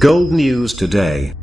Gold News Today.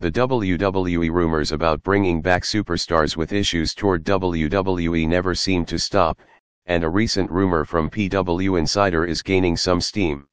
The WWE rumors about bringing back superstars with issues toward WWE never seem to stop, and a recent rumor from PW Insider is gaining some steam.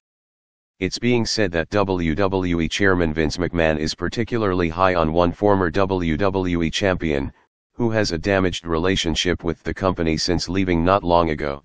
It's being said that WWE Chairman Vince McMahon is particularly high on one former WWE champion, who has a damaged relationship with the company since leaving not long ago.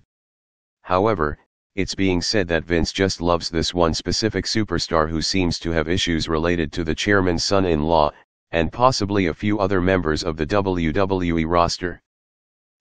However, it's being said that Vince just loves this one specific superstar who seems to have issues related to the chairman's son-in-law, and possibly a few other members of the WWE roster.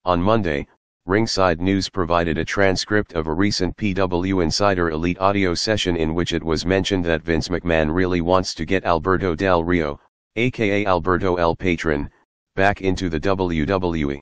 On Monday, Ringside News provided a transcript of a recent PW Insider Elite audio session in which it was mentioned that Vince McMahon really wants to get Alberto Del Rio, aka Alberto El Patron, back into the WWE.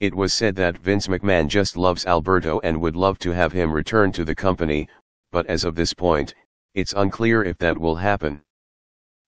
It was said that Vince McMahon just loves Alberto and would love to have him return to the company, but as of this point, it's unclear if that will happen.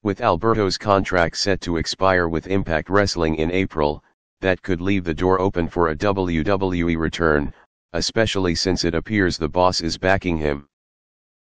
With Alberto's contract set to expire with Impact Wrestling in April, that could leave the door open for a WWE return, especially since it appears the boss is backing him.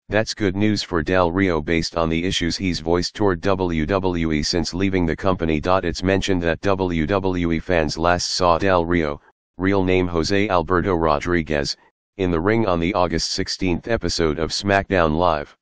That's good news for Del Rio based on the issues he's voiced toward WWE since leaving the company. It's mentioned that WWE fans last saw Del Rio, real name Jose Alberto Rodriguez, in the ring on the August 16th episode of SmackDown Live.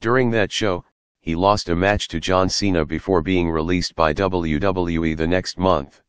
During that show, he lost a match to John Cena before being released by WWE the next month.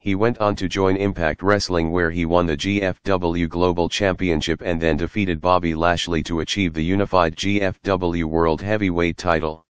He went on to join Impact Wrestling where he won the GFW Global Championship and then defeated Bobby Lashley to achieve the unified GFW World Heavyweight title.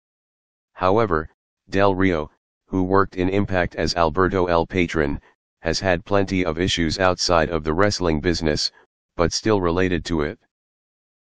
However, Del Rio, who worked in Impact as Alberto El Patron, has had plenty of issues outside of the wrestling business, but still related to it.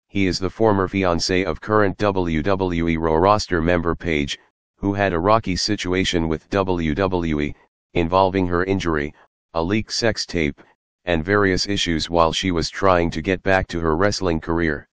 He is the former fiancé of current WWE Raw roster member Paige, who had a rocky situation with WWE, involving her injury, a leaked sex tape, and various issues while she was trying to get back to her wrestling career.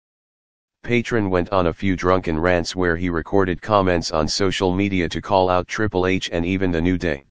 Patron went on a few drunken rants where he recorded comments on social media to call out Triple H and even The New Day.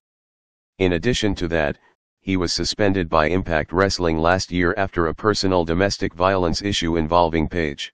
In addition to that, he was suspended by Impact Wrestling last year after a personal domestic violence issue involving Paige.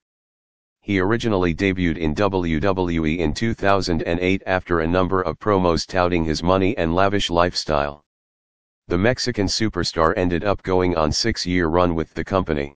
He originally debuted in WWE in 2008 after a number of promos touting his money and lavish lifestyle. The Mexican superstar ended up going on six-year run with the company.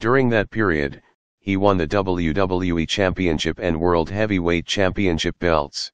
During that period, he won the WWE Championship and World Heavyweight Championship belts.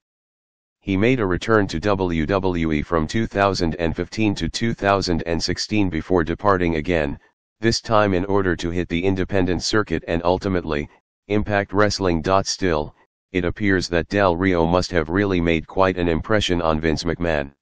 He made a return to WWE from 2015 to 2016 before departing again, this time in order to hit the independent circuit and ultimately, Impact Wrestling. Still, it appears that Del Rio must have really made quite an impression on Vince McMahon.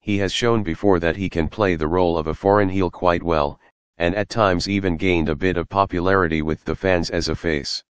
He has shown before that he can play the role of a foreign heel quite well, and at times even gained a bit of popularity with the fans as a face.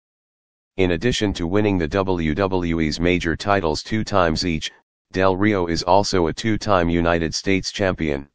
In addition to winning the WWE's major titles two times each, Del Rio is also a two-time United States champion.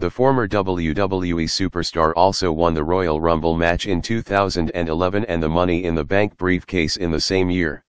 The former WWE superstar also won the Royal Rumble match in 2011 and the Money in the Bank briefcase in the same year.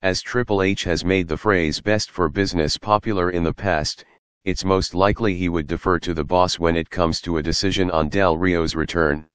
As Triple H has made the phrase best for business popular in the past, it's most likely he would defer to the boss when it comes to a decision on Del Rio's return.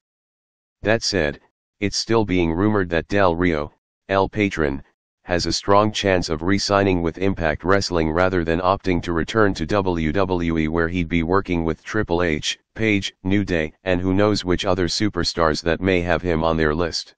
That said, it's still being rumored that Del Rio, El Patron, has a strong chance of re-signing with Impact Wrestling rather than opting to return to WWE where he'd be working with Triple H, Paige, New Day, and who knows which other superstars that may have him on their list.